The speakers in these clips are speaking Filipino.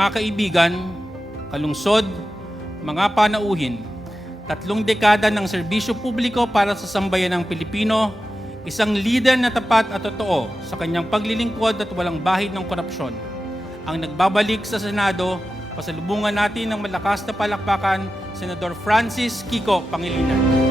Mga kaibigan, kalungsod, mga panauhin, tatlong dekada ng serbisyo publiko para sa sambayan ng Pilipino, isang leader na tapat at totoo sa kanyang paglilingkod at walang bahid ng korupsyon. Ang nagbabalik sa Senado, pasalubungan natin ng malakas na palakpakan, Senador Francis Kiko Pangilinan.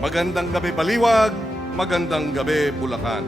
Magandang gabi Baliwag, magandang gabi Bulacan.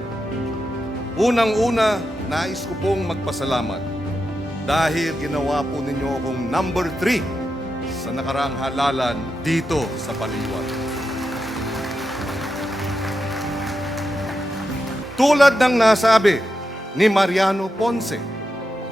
Unang-una, nais ko pong magpasalamat dahil ginawa po ninyo akong number 3 sa nakaraang halalan dito sa Baliwag. Tulad ng nasabi ni Mariano Ponce,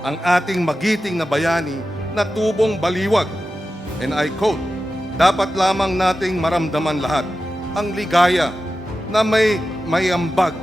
ang ating magiting na bayani na tubong baliwag. And I quote, dapat lamang nating maramdaman lahat ang ligaya na may may ambag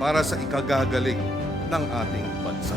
para sa ikagagaling ng ating bansa.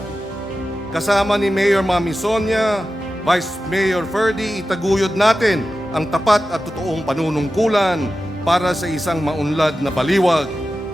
Kasama ni Mayor Mami Sonia, Vice Mayor Ferdy, itaguyod natin ang tapat at totoong panunungkulan para sa isang maunlad na baliwag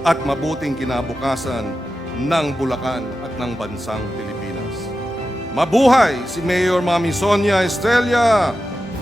at mabuting kinabukasan ng Bulacan at ng bansang Pilipinas. Mabuhay si Mayor Mami Sonia Estrella!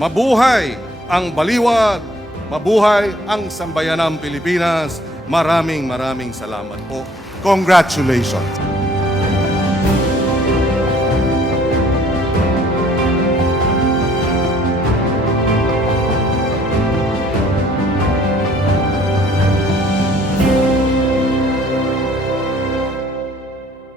Mabuhay ang baliwag! Mabuhay ang sambayanang Pilipinas! Maraming maraming salamat po. Congratulations!